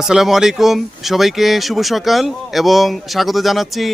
আসসালামু আলাইকুম। সবাইকে শুভ সকাল এবং স্বাগত জানাচ্ছি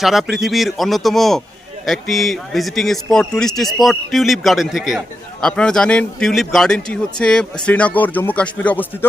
সারা পৃথিবীর অন্যতম একটি visiting spot tourist spot tulip garden থেকে। আপনারা জানেন টিউলিপ গার্ডেনটি হচ্ছে শ্রীনগর, জম্মু কাশ্মীরে অবস্থিত।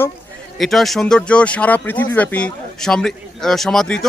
এটার সৌন্দর্য সারা পৃথিবীব্যাপী সমৃ- সমাদৃত।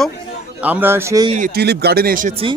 আমরা সেই টিউলিপ গার্ডেনে এসেছি।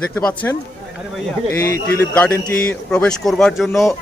দেখতে পাচ্ছেন? এই টিউলিপ গার্ডেনটি প্রবেশ করবার জন্য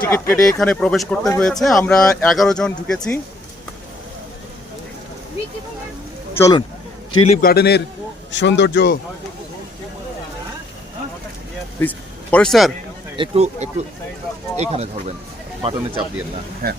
টিকিট কেটে এখানে প্রবেশ করতে হয়েছে। আমরা এগারো জন ঢুকেছি। চলুন টিউলিপ গার্ডেনের সৌন্দর্য। পরেশ স্যার, একটু একটু এখানে ধরবেন। বাটনে চাপ দিয়ে না। হ্যাঁ।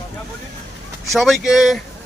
সবাইকে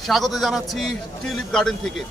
স্বাগত জানাচ্ছি টিউলিপ গার্ডেন থেকে।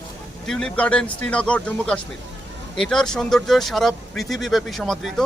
Tulip garden, Srinagar, Jammu, Kashmir. এটার সৌন্দর্য সারা পৃথিবীব্যাপী সমাদৃত।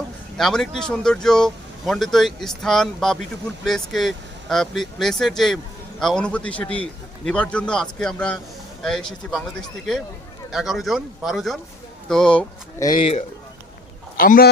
এমন একটি সৌন্দর্য মণ্ডিত স্থান বা বিউটিফুল প্লেসকে প্লেসের যে অনুভূতি সেটি নেবার জন্য আজকে আমরা এসেছি বাংলাদেশ থেকে। এগারো জন বারো জন। তো এই আমরা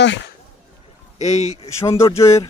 এই সৌন্দর্যের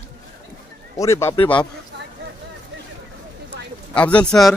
ওরে বাপরে বাপ। Afzal sir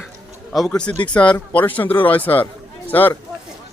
Abubakar Siddique sir Pareshchandra Roy sir. Sir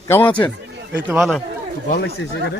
কেমন আছেন? এই তো ভালো। খুব ভালো লাগছে সেখানে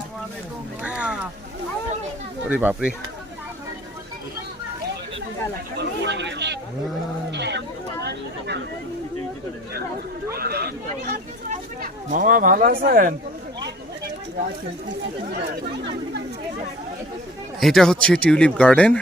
ওরে বাপরে। মামা ভালো আছেন? এটা হচ্ছে টিউলিপ গার্ডেন।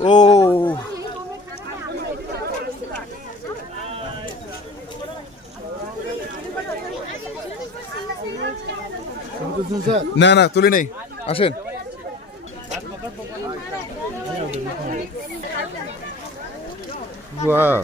ও। না না তুলে নেই। আসেন। ওয়াও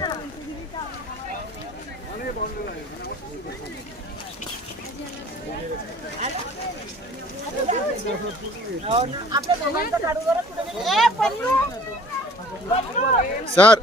স্যার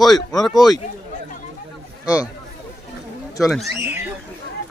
কই? ওনারা কই? ও, চলেন।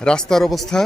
রাস্তার অবস্থা।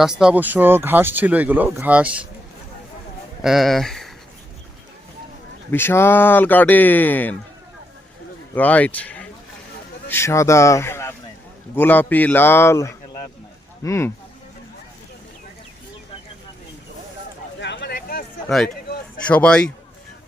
রাস্তা অবশ্য ঘাস ছিল এগুলো। ঘাস বিশাল গার্ডেন রাইট সাদা গোলাপি লাল হুম রাইট সবাই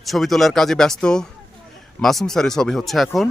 ছবি তোলার কাজে ব্যস্ত মাসুম স্যারের ছবি হচ্ছে এখন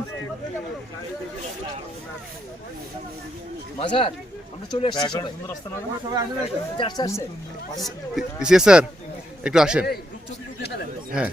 স্যার একটু আসেন হ্যাঁ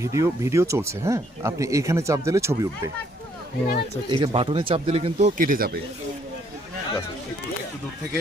ভিডিও ভিডিও চলছে হ্যাঁ? আপনি এখানে চাপ দিলে ছবি উঠবে। আচ্ছা এখানে বাটনে চাপ দিলে কিন্তু কেটে যাবে। একটু দূর থেকে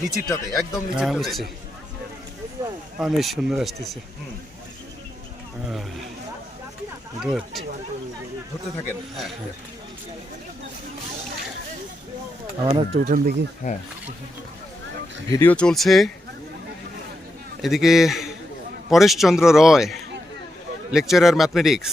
নিচেরটাতে একদম হ্যাঁ নিচেরটাতে। অনেক সুন্দর আসতেছে। গুড ধরতে থাকেন হ্যাঁ। আমার একটু উঠান দেখি। হ্যাঁ। ভিডিও চলছে। এদিকে পরেশচন্দ্র রয় লেকচারার ম্যাথমেটিক্স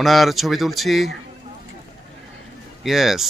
ওনার ছবি তুলছি। ইয়েস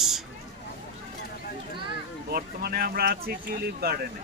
বর্তমানে আমরা আছি টিউলিপ গার্ডেনে।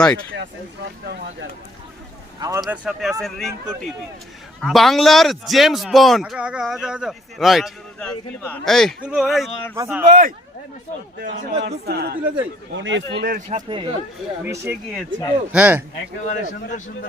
Right. আমাদের সাথে আছেন রিঙ্কু টিভি। বাংলার জেমস বন্ড রাইট এই। উনি ফুলের সাথে মিশে গিয়েছে। হ্যাঁ। একেবারে সুন্দর সুন্দর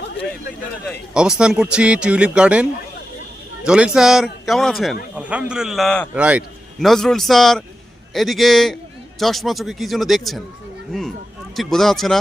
অবস্থান করছি টিউলিপ গার্ডেন। জলিল স্যার কেমন আছেন? আলহামদুলিল্লাহ। রাইট নজরুল স্যার এদিকে চশমা চোখে কি জন্য দেখছেন? হুম ঠিক বোঝা যাচ্ছে না।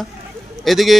এদিকে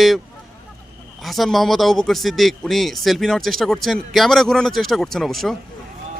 হাসান মোহাম্মদ আবু বকর সিদ্দিক উনি সেলফি নেওয়ার চেষ্টা করছেন। ক্যামেরা ঘোরানোর চেষ্টা করছেন অবশ্য।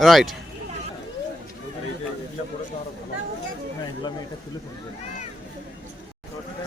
রাইট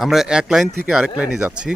আমরা এক লাইন থেকে আরেক লাইনে যাচ্ছি।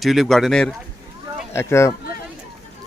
টিউলিপ গার্ডেনের একটা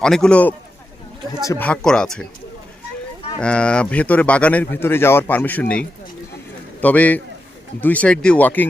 অনেকগুলো হচ্ছে ভাগ করা আছে। ভেতরে, বাগানের ভেতরে যাওয়ার পারমিশন নেই। তবে দুই সাইড দিয়ে ওয়াকিং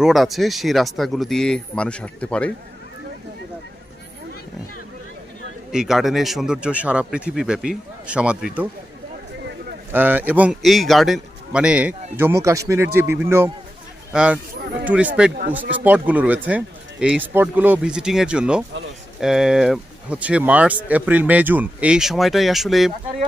রোড আছে। সেই রাস্তাগুলো দিয়ে মানুষ হাঁটতে পারে। এই গার্ডেনের সৌন্দর্য সারা পৃথিবীব্যাপী সমাদৃত। এবং এই গার্ডেন মানে জম্মু কাশ্মীরের যে বিভিন্ন ট্যুরিস্ট স্পটগুলো রয়েছে। এই স্পটগুলো ভিজিটিংয়ের জন্য হচ্ছে মার্চ এপ্রিল মে জুন এই সময়টাই আসলে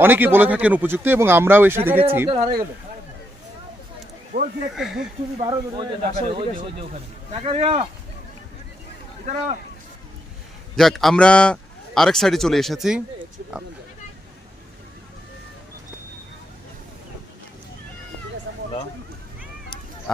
অনেকেই বলে থাকেন উপযুক্ত এবং আমরাও এসে দেখেছি। যাক, আমরা আরেক সাইডে চলে এসেছি।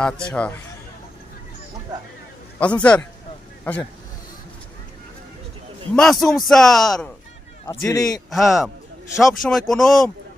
আচ্ছা। মাসুম স্যার আসেন। মাসুম স্যার যিনি হ্যাঁ সব সময় কোনো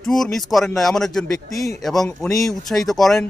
ট্যুর মিস করেন না এমন একজন ব্যক্তি এবং উনি উৎসাহিত করেন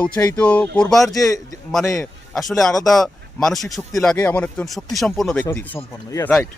উৎসাহিত করবার যে মানে আসলে আলাদা মানসিক শক্তি লাগে এমন একজন শক্তি সম্পন্ন ব্যক্তি সম্পন্ন রাইট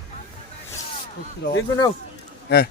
হ্যাঁ।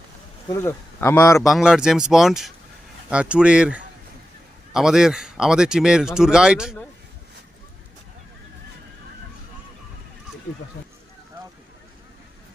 আমার বাংলার জেমস বন্ড ট্যুরের আমাদের আমাদের টিমের ট্যুর গাইড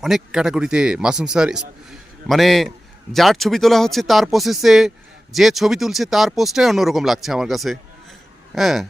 অনেক ক্যাটাগরিতে মাসুম স্যার মানে যার ছবি তোলা হচ্ছে তার প্রসেসে যে ছবি তুলছে তার পোস্টটাই অন্যরকম লাগছে আমার কাছে। হ্যাঁ।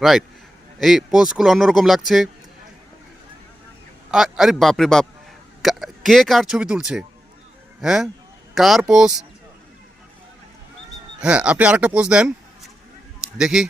রাইট এই পোস্টগুলো অন্যরকম লাগছে। আরে বাপরে বাপ, কে কার ছবি তুলছে? হ্যাঁ? কার পোস্ট হ্যাঁ আপনি আরেকটা পোস্ট দেন। দেখি।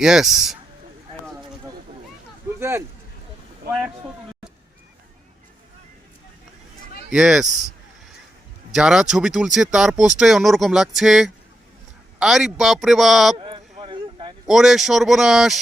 ইয়েস ইয়েস যারা ছবি তুলছে, তার পোস্টটাই অন্যরকম লাগছে। আরে বাপরে বাপ। ওরে সর্বনাশ।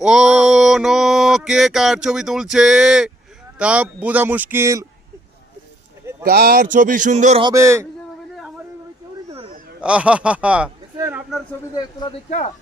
ও নো, কে কার ছবি তুলছে? তা বোঝা মুশকিল। কার ছবি সুন্দর হবে।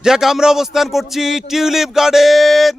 যাক, আমরা অবস্থান করছি টিউলিপ গার্ডেন,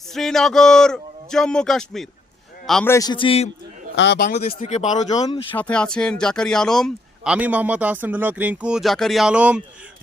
শ্রীনগর, জম্মু কাশ্মীর। আমরা এসেছি বাংলাদেশ থেকে বারো জন, সাথে আছেন জাকারি আলম, আমি মোহাম্মদ আহসানুল হক, রিঙ্কু, জাকারি আলম,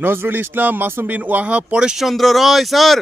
নজরুল ইসলাম, মাসুম বিন ওয়াহাব, পরেশচন্দ্র রয়, স্যার।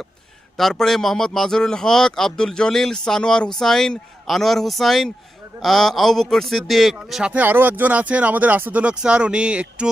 তারপরে মোহাম্মদ মাজরুল হক, আব্দুল জলিল, সানোয়ার হুসাইন, আনোয়ার হুসাইন আহ, আবু বকর সিদ্দিক সাথে আরও একজন আছেন আমাদের আসাদুল হক স্যার উনি একটু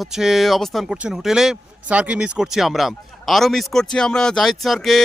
হচ্ছে অবস্থান করছেন হোটেলে। স্যারকে মিস করছি আমরা। আরও মিস করছি আমরা জাহিদ স্যারকে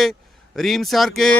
রিম স্যারকে।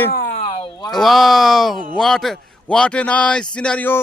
Wow, what a, what a nice scenario.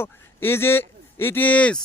is it? It is.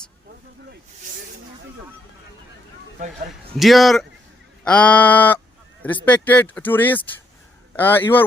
Dear uh, respected tourist, uh, you are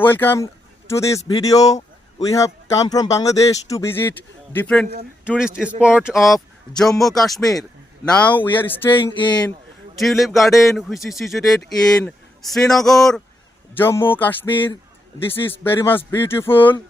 We have come from Bangladesh to visit different tourist spots of Jammu Kashmir. Now we are staying in Tulip Garden, which is situated in Srinagar, Jammu Kashmir. This is very much beautiful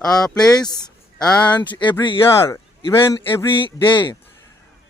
uh, place, and every year, even every day,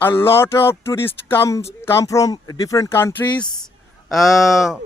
a lot of tourists come come from different countries. Uh,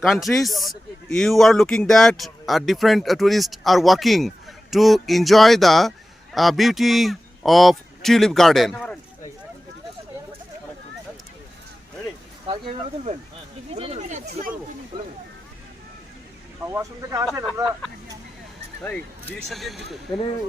countries, you are looking that uh, different uh, tourists are walking to enjoy the uh, beauty of Tulip Garden.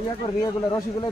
ইয়া রসিগুলো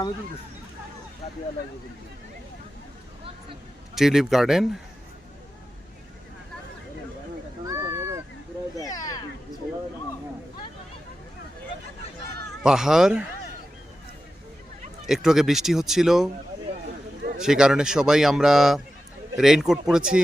আমি কিন্তু Tulip Garden. পাহাড়। একটু আগে বৃষ্টি হচ্ছিল। সেই কারণে সবাই আমরা রেইনকোট পরেছি।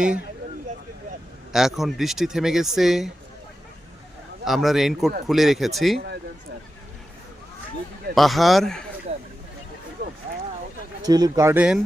এখন বৃষ্টি থেমে গেছে। আমরা রেইনকোট খুলে রেখেছি। পাহাড়। Tulip garden.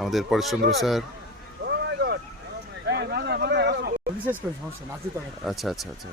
আমাদের পরেশচন্দ্র স্যার। আচ্ছা আচ্ছা আচ্ছা।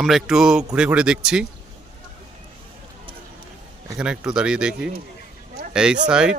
আমরা একটু ঘুরে ঘুরে দেখছি। এখানে একটু দাঁড়িয়ে দেখি। এই সাইড।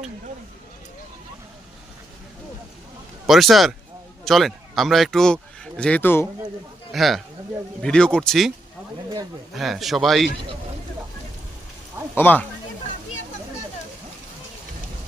পরে স্যার চলেন, আমরা একটু যেহেতু হ্যাঁ ভিডিও করছি। হ্যাঁ সবাই, ওমা,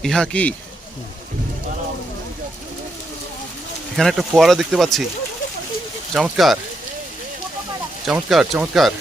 ইহা কি? এখানে একটা ফোয়ারা দেখতে পাচ্ছি। চমৎকার চমৎকার চমৎকার।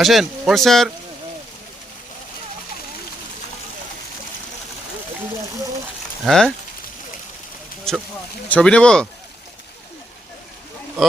আসেন পরে স্যার। হ্যাঁ? ছবি নেব?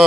ও।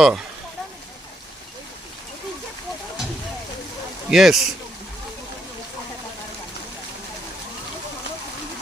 ইয়েস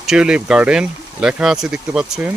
টিউলিপ গার্ডেন লেখা আছে দেখতে পাচ্ছেন।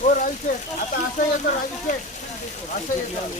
हो राईट शेट आता असं येतं राईट शेट असं येतं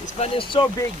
This one is so big.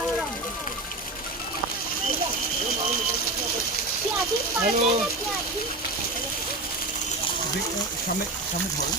Thank. Hello সামনে সামনে ধরো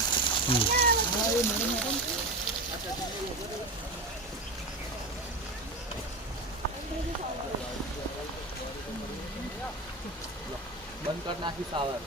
बंद करना ही सावर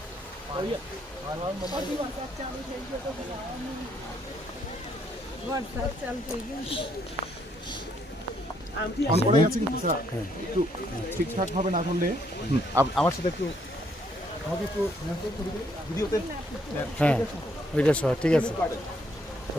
वरसाद चालू થઈ ગયો আছে কিন্তু স্যার? একটু না আমার সাথে একটু আমাকে একটু ভিডিওতে। হ্যাঁ। ওইটা সহ ঠিক আছে।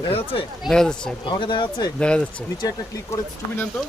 দেখা যাচ্ছে? দেখা যাচ্ছে। আমাকে দেখা যাচ্ছে? দেখা যাচ্ছে। নিচে একটা ক্লিক করে ছবি নেন তো।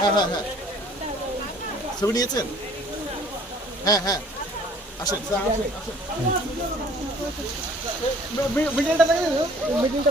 হ্যাঁ হ্যাঁ হ্যাঁ। ছবি নিয়েছেন? হ্যাঁ হ্যাঁ। আসেন। মিডিলটা মিডিলটা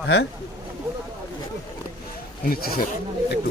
হ্যাঁ? নিচ্ছি স্যার। একটু।